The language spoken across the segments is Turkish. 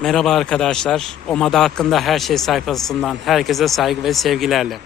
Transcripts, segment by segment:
Merhaba arkadaşlar. Omada hakkında her şey sayfasından herkese saygı ve sevgilerle.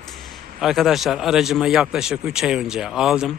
Arkadaşlar aracımı yaklaşık 3 ay önce aldım.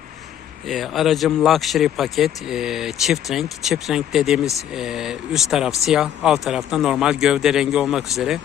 Ee, aracım luxury paket e, çift renk. Çift renk dediğimiz e, üst taraf siyah, alt tarafta normal gövde rengi olmak üzere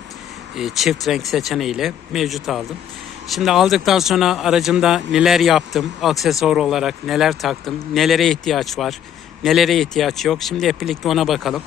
e, çift renk seçeneğiyle mevcut aldım. Şimdi aldıktan sonra aracımda neler yaptım, aksesuar olarak neler taktım, nelere ihtiyaç var, nelere ihtiyaç yok. Şimdi hep birlikte ona bakalım.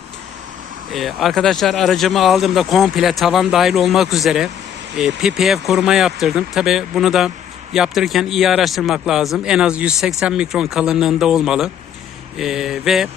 Ee, arkadaşlar aracımı aldığımda komple tavan dahil olmak üzere e, PPF koruma yaptırdım. Tabi bunu da yaptırırken iyi araştırmak lazım. En az 180 mikron kalınlığında olmalı. Ee, ve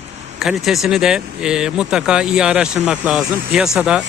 kalitesini de e, mutlaka iyi araştırmak lazım. Piyasada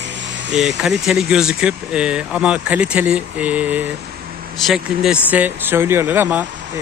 e, kaliteli gözüküp e, ama kaliteli e, şeklinde size söylüyorlar ama e,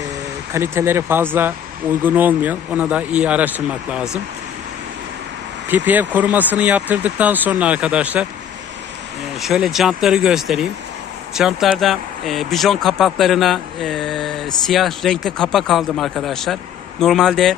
kaliteleri fazla uygun olmuyor. Ona da iyi araştırmak lazım. PPF korumasını yaptırdıktan sonra arkadaşlar e, şöyle jantları göstereyim. Jantlarda e, bijon kapaklarına e, siyah renkli kapak aldım arkadaşlar. Normalde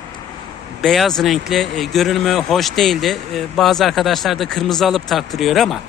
beyaz renkli e, görünümü hoş değildi. E, bazı arkadaşlar da kırmızı alıp taktırıyor ama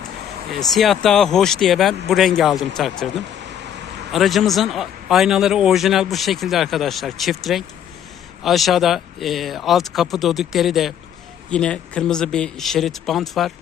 e, siyah daha hoş diye ben bu rengi aldım taktırdım. Aracımızın aynaları orijinal bu şekilde arkadaşlar. Çift renk. Aşağıda e, alt kapı dodikleri de yine kırmızı bir şerit bant var.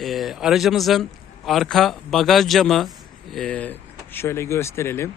E, aracımızın arka bagaj camı e, şöyle gösterelim.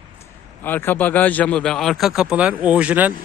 Arka bagaj camı ve arka kapılar orijinal e,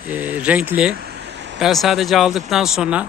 renkli. Ben sadece aldıktan sonra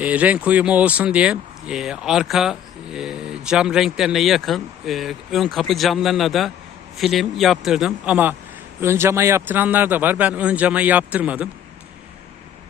e, renk uyumu olsun diye e, arka e, cam renklerine yakın e, ön kapı camlarına da film yaptırdım. Ama ön cama yaptıranlar da var. Ben ön cama yaptırmadım.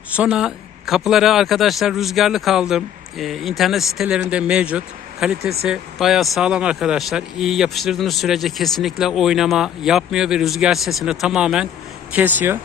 Sonra kapılara arkadaşlar rüzgarlı kaldım. Ee, internet sitelerinde mevcut. Kalitesi bayağı sağlam arkadaşlar. İyi yapıştırdığınız sürece kesinlikle oynama yapmıyor ve rüzgar sesini tamamen kesiyor.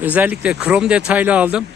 Özellikle krom detaylı aldım.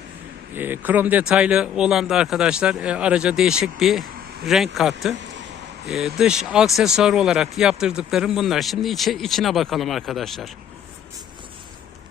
Ee, krom detaylı olan da arkadaşlar e, araca değişik bir renk kattı. Ee, dış aksesuar olarak yaptırdıklarım bunlar. Şimdi içi, içine bakalım arkadaşlar.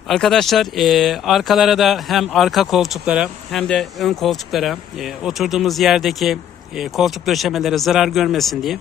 Arkadaşlar e, arkalara da hem arka koltuklara hem de ön koltuklara e, oturduğumuz yerdeki e, koltuk döşemeleri zarar görmesin diye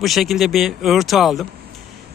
bu şekilde bir örtü aldım.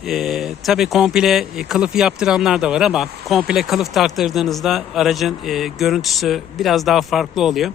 E, Tabi komple e, kılıf yaptıranlar da var ama komple kılıf taktırdığınızda aracın e, görüntüsü biraz daha farklı oluyor.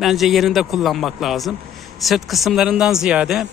Bence yerinde kullanmak lazım. Sırt kısımlarından ziyade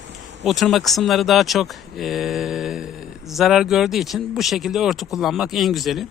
oturma kısımları daha çok e, zarar gördüğü için bu şekilde örtü kullanmak en güzeli.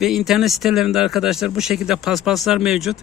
Ve internet sitelerinde arkadaşlar bu şekilde paspaslar mevcut.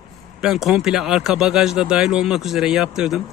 Ben komple arka bagajda dahil olmak üzere yaptırdım.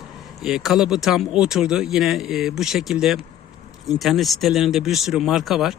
E, kalıbı tam oturdu. Yine e, bu şekilde internet sitelerinde bir sürü marka var.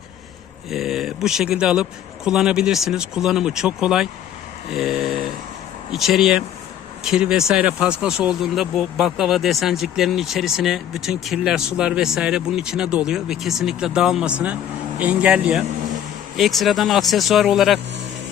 E, bu şekilde alıp kullanabilirsiniz. Kullanımı çok kolay. E, içeriye kir vesaire paspas olduğunda bu baklava desenciklerinin içerisine bütün kirler, sular vesaire bunun içine doluyor ve kesinlikle dağılmasını engelliyor. Ekstradan aksesuar olarak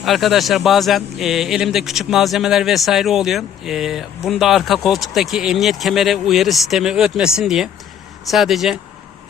arkadaşlar bazen e, elimde küçük malzemeler vesaire oluyor. E, bunu da arka koltuktaki emniyet kemeri uyarı sistemi ötmesin diye sadece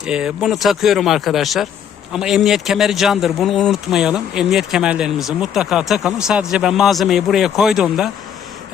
e, bunu takıyorum arkadaşlar. Ama emniyet kemeri candır. Bunu unutmayalım. Emniyet kemerlerimizi mutlaka takalım. Sadece ben malzemeyi buraya koyduğumda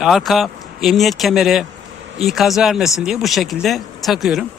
e, arka emniyet kemeri ikaz vermesin diye bu şekilde takıyorum.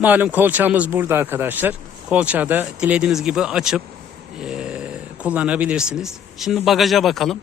Malum kolçağımız burada arkadaşlar. Kolçağı da dilediğiniz gibi açıp kullanabilirsiniz. Şimdi bagaja bakalım.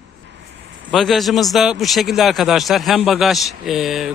Bagajımızda bu şekilde arkadaşlar hem bagaj e,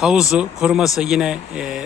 havuzu koruması yine e,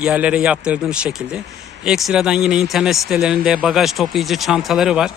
yerlere yaptırdığım şekilde. Ekstradan yine internet sitelerinde bagaj toplayıcı çantaları var.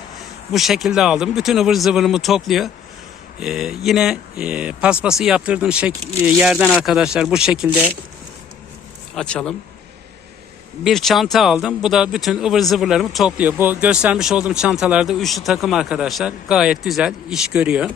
Bu şekilde aldım. Bütün ıvır zıvırımı topluyor. E, yine e, paspası yaptırdığım şek- e, yerden arkadaşlar bu şekilde açalım bir çanta aldım. Bu da bütün ıvır zıvırlarımı topluyor. Bu göstermiş olduğum çantalarda üçlü takım arkadaşlar. Gayet güzel iş görüyor.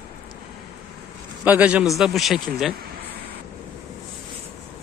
Bagajımız da bu şekilde.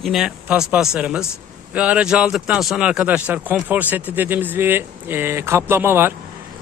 Yine paspaslarımız. Ve aracı aldıktan sonra arkadaşlar konfor seti dediğimiz bir e, kaplama var.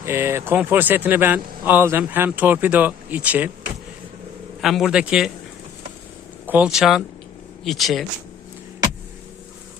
E, konfor setini ben aldım. Hem torpido içi hem buradaki kolçağın içi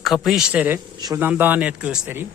kapı işleri şuradan daha net göstereyim.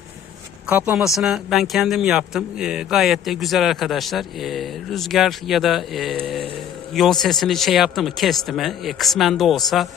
Kaplamasını ben kendim yaptım. E, gayet de güzel arkadaşlar. E, rüzgar ya da e, yol sesini şey yaptı mı kesti mi e, kısmen de olsa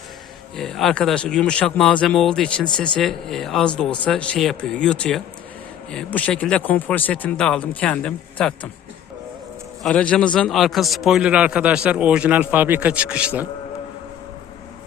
E, arkadaşlar yumuşak malzeme olduğu için sesi e, az da olsa şey yapıyor, yutuyor. E, bu şekilde konfor setini de aldım kendim taktım. Aracımızın arka spoiler arkadaşlar orijinal fabrika çıkışlı.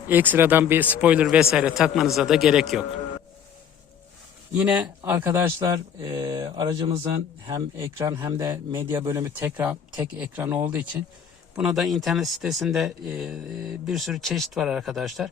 Ekstradan bir spoiler vesaire takmanıza da gerek yok. Yine arkadaşlar e, aracımızın hem ekran hem de medya bölümü tekrar tek ekran olduğu için buna da internet sitesinde e, bir sürü çeşit var arkadaşlar.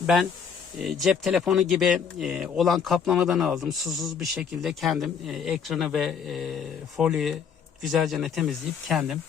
Ben e, cep telefonu gibi e, olan kaplamadan aldım. Susuz bir şekilde kendim e, ekranı ve e, folyoyu güzelce temizleyip kendim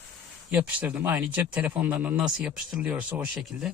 yapıştırdım. Aynı cep telefonlarına nasıl yapıştırılıyorsa o şekilde.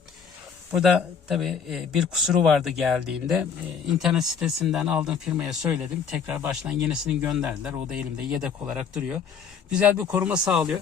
Burada tabii e, bir kusuru vardı geldiğinde. E, internet sitesinden aldığım firmaya söyledim. Tekrar baştan yenisini gönderdiler. O da elimde yedek olarak duruyor. Güzel bir koruma sağlıyor.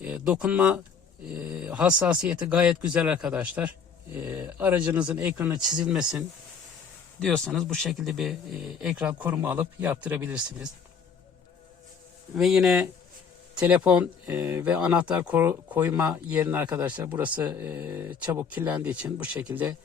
E, Dokunma hassasiyeti gayet güzel arkadaşlar. Aracınızın ekranı çizilmesin diyorsanız bu şekilde bir ekran koruma alıp yaptırabilirsiniz. Ve yine telefon e, ve anahtar ko- koyma yerine arkadaşlar burası e, çabuk kirlendiği için bu şekilde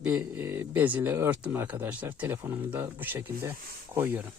bir e, bez ile örttüm arkadaşlar. Telefonumu da bu şekilde koyuyorum.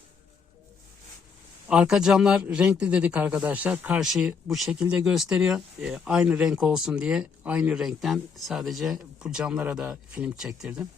Arka camlar renkli dedik arkadaşlar. Karşıyı bu şekilde gösteriyor. E, aynı renk olsun diye aynı renkten sadece bu camlara da film çektirdim.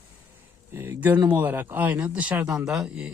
E, görünüm olarak aynı. Dışarıdan da e,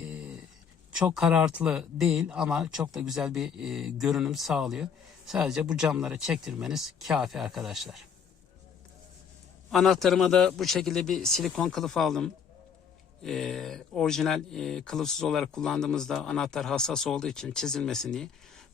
çok karartılı değil ama çok da güzel bir e, görünüm sağlıyor. Sadece bu camları çektirmeniz kafi arkadaşlar. Anahtarıma da bu şekilde bir silikon kılıf aldım. E, orijinal e, kılıfsız olarak kullandığımızda anahtar hassas olduğu için çizilmesin diye.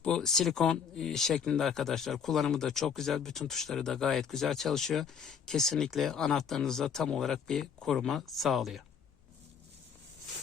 Bu silikon e, şeklinde arkadaşlar kullanımı da çok güzel. Bütün tuşları da gayet güzel çalışıyor. Kesinlikle anahtarınıza tam olarak bir koruma sağlıyor.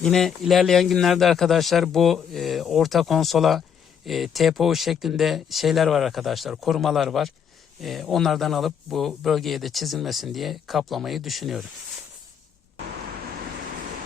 Yine ilerleyen günlerde arkadaşlar bu e, orta konsola e, TPO şeklinde şeyler var arkadaşlar. Korumalar var. E, onlardan alıp bu bölgeye de çizilmesin diye kaplamayı düşünüyorum.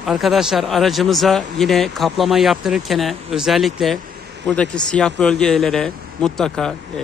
Arkadaşlar aracımıza yine kaplama yaptırırken özellikle buradaki siyah bölgelere mutlaka e,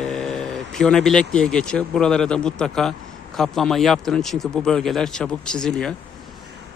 piyone bilek diye geçiyor. Buralara da mutlaka kaplama yaptırın çünkü bu bölgeler çabuk çiziliyor.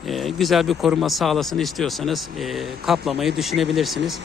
E, güzel bir koruma sağlasın istiyorsanız e, kaplamayı düşünebilirsiniz.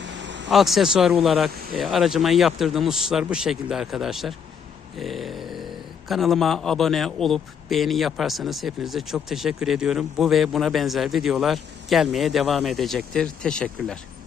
Aksesuar olarak e, aracıma yaptırdığım hususlar bu şekilde arkadaşlar. E, kanalıma abone olup beğeni yaparsanız hepinize çok teşekkür ediyorum. Bu ve buna benzer videolar gelmeye devam edecektir. Teşekkürler.